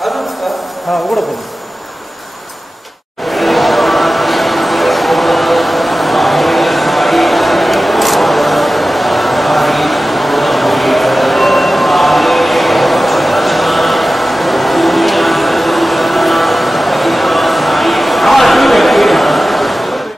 あるんですかあ、おごらくん。